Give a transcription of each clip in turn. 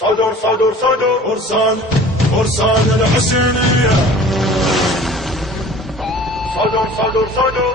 صدر صدر صدر. فرسان فرسان الحسينية. صدر صدر صدر.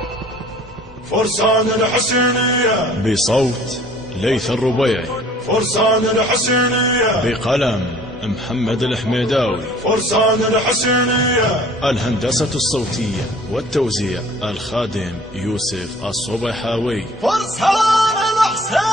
فرسان الحسينية. بصوت ليث الربيعي. فرسان الحسينية. بقلم محمد الحميداوي. فرسان الحسينية. الهندسة الصوتية والتوزيع الخادم يوسف الصبيحاوي. فرسان الحسينية.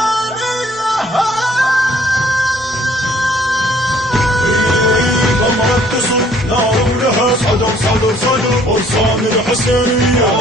فرسان الحسينية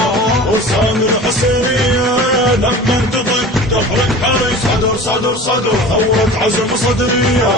فرسان الحسينية. لما تطق تحرق حري صدر صدر صدر. ثورة عزم صدرية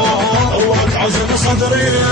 ثورة عزم صدرية.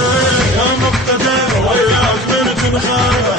يا مقتدر وياك من تنخانة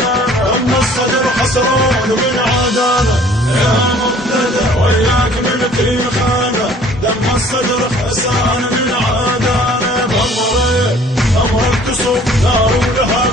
أما الصدر حسران من عدالة. يا مقتدر وياك من تنخانة دم الصدر حسان من عدالة. بمرك أمرك تصب نار ولها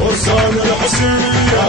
فرسان الحسينية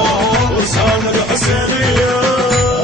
فرسان الحسينية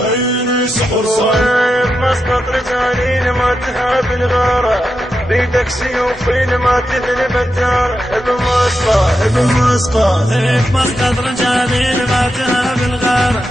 عيني سحر صاير مسقط رجالين ما تهاب الغارة. بيدك سيوفين ما تذل بتار بمسقط بمسقط مسقط رجالين ما تهاب الغارة.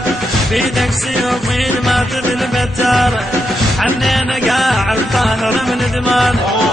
بيدك سيوفين ما تذل بتار حنينا قاعد طاهر من دمانه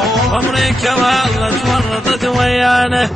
وامريكا والله تورطت ويانا.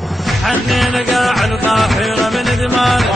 حنينا قاعد طاهر من دمانه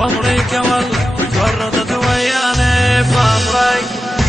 وامريكا والله تورطت ويانا. فامرك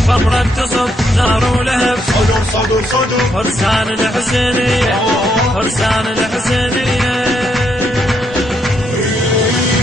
فامرك تصب نار ولهب. صدر صدر صدر. فرسان الحسينية فرسان الحسينية.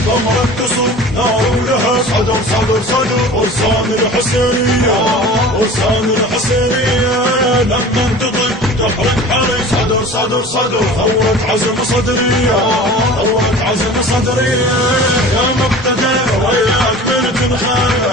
ضمرت تصب نار ولها صدر صدر صدر. فرسان الحسينية فرسان الحسينية. صدر صدر. ثورة عزم صدرية. ثورة عزم صدرية. يا مقتدر وياك من تنخانة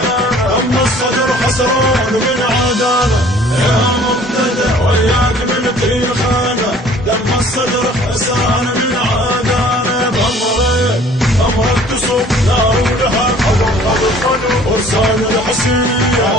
أما الصدر حسران من عدالة. يا مقتدر وياك من تنخانة دم الصدر حسران من عدالة. بأمرك أمرك تصب نار ولها قدر قدر قدر فرسان الحسينية.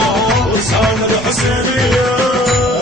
فرسان الحسينية.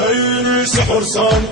عيني سحر صان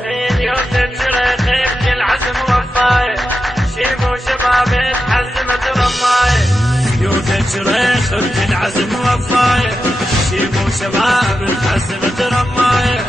تجري خيبة العزم وفاية شيب وشباب تحزمت رماية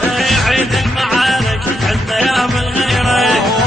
عيد المعارك عندنا يا بالغيرة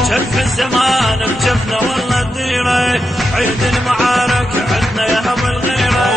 شف الزمان بجفنا والله الديرة. عيد المعارك عندنا يا بالغيرة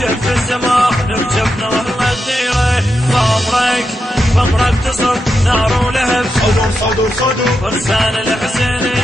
شف الزمان بجفنا والله الديرة. فامرك فامرك تصب نار ولهب. صدر صدر صدر. فرسان الحسينية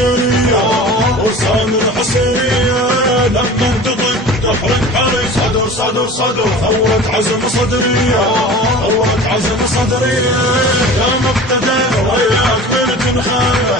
الحسينية فرسان الحسينية لما تطق تحرق حري صدر صدر صدر ثورة عزم صدرية ثورة عزم صدرية يا مقتدر وياك من تنخانة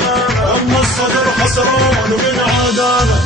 أما الصدر حسران من عدالة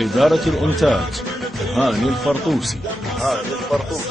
إدارة الإنتاج هاني الفرطوسي هذه الفرطوس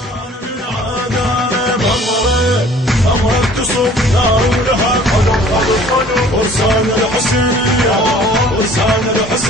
بمرك أمرك تصب نار ولها قدر قدر قدر فرسان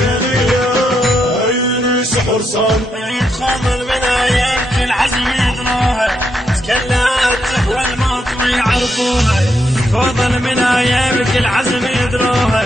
الحسينية عيني سحر كل عزم الموت ويعرفوها يدروها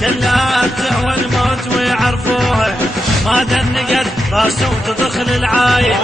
كلات تهوى الموت ويعرفوها ما دنقت راسه وتدخل العايل.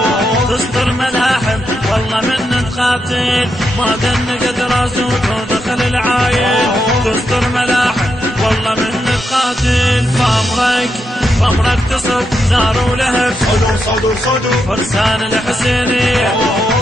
تصدر ملاحم والله من تقاتل ما دنقت راسه وتدخل العايل تصدر ملاحم فامرك تصب نار ولهب صدر صدر صدر. فرسان الحسينية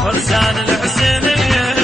فرسان الحسينية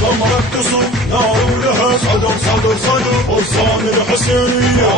ضمرك تصب نار ولها صدر صدر صدر. فرسان الحسينية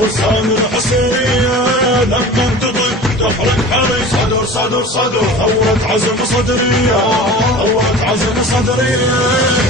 فرسان الحسينية لما تطق تحرق حري صدر صدر صدر. ثورة عزم صدرية. ثورة عزم صدرية.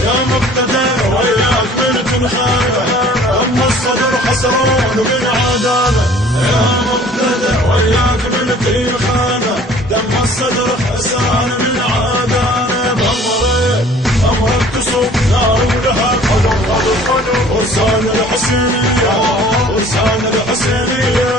يا مقتدر وياك من تنخانة أما الصدر حسران من عدالة. يا مقتدر وياك من تنخانة دم الصدر حسران من عدالة. بأمرك أمرك تصب نار ولها قدر قدر قدر فرسان الحسينية. فرسان الحسينية.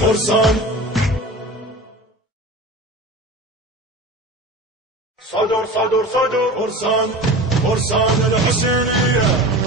فرسان صدر صدر صدر. فرسان فرسان الحسينية.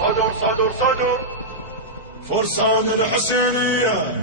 صدر صدر صدر. فرسان الحسينية.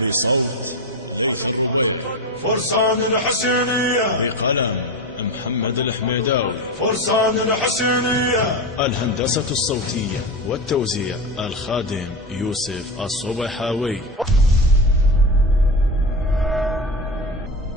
فرسان الحسينية. بقلم محمد الحميداوي. فرسان الحسينية. الهندسة الصوتية والتوزيع الخادم يوسف الصبحاوي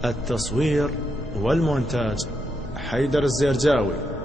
التصوير والمونتاج حيدر الزرجاوي.